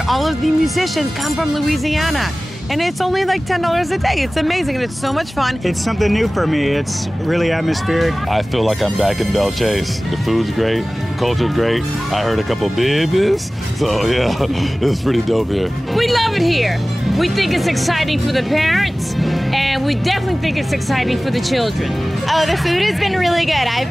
all of the musicians come from Louisiana. And it's only like $10 a day. It's amazing and it's so much fun. It's something new for me. It's really atmospheric. I feel like I'm back in Belle Chasse. The food's great, the culture's great. I heard a couple babies, so yeah, it's pretty dope here. We love it here. We think it's exciting for the parents, and we definitely think it's exciting for the children. Oh, the food has been really good. I've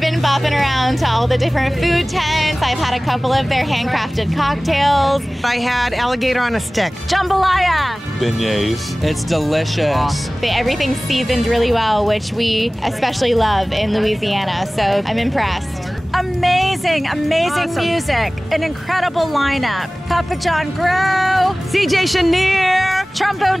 been bopping around to all the different food tents. I've had a couple of their handcrafted cocktails. I had alligator on a stick. Jambalaya. Beignets. It's delicious. Everything's seasoned really well, which we especially love in Louisiana. So I'm impressed. Amazing, amazing Awesome. music, an incredible lineup. Papa John Grow, CJ Chenier. Trombone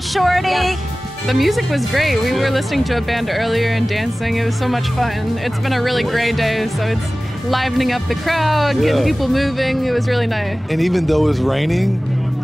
Shorty. The music was great. We were listening to a band earlier and dancing. It was so much fun. It's been a really great day, so it's livening up the crowd, Yeah. getting people moving. It was really nice. And even though it's raining,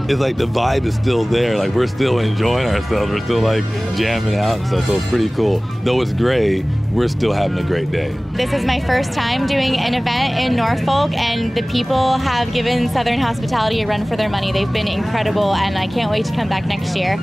it's like the vibe is still there. Like we're still enjoying ourselves. We're still like jamming out and stuff. So it's pretty cool. Though it's gray, we're still having a great day. This is my first time doing an event in Norfolk, and the people have given Southern Hospitality a run for their money. They've been incredible, and I can't wait to come back next year.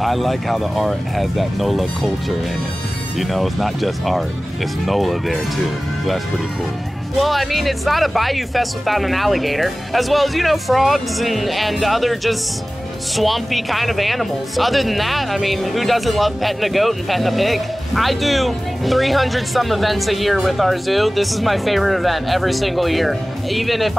I like how the art has that NOLA culture in it. You know, it's not just art, it's NOLA there too. So that's pretty cool. Well, I mean, it's not a Bayou Fest without an alligator, as well as, you know, frogs and, and other just swampy kind of animals. Other than that, I mean, who doesn't love petting a goat and petting a pig? I do 300 some events a year with our zoo. This is my favorite event every single year. Even if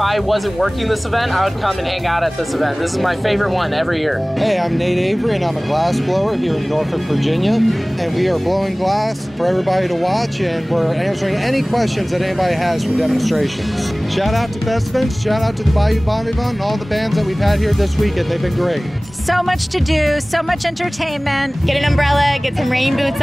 I wasn't working this event, I would come and hang out at this event. This is my favorite one every year. Hey, I'm Nate Avery, and I'm a glass blower here in Norfolk, Virginia. And we are blowing glass for everybody to watch, and we're answering any questions that anybody has for demonstrations. Shout out to Festevents, shout out to the Bayou Bon Vivant, and all the bands that we've had here this weekend. They've been great. So much to do, so much entertainment. Get an umbrella, get some rain boots on,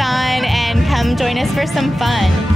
and come join us for some fun.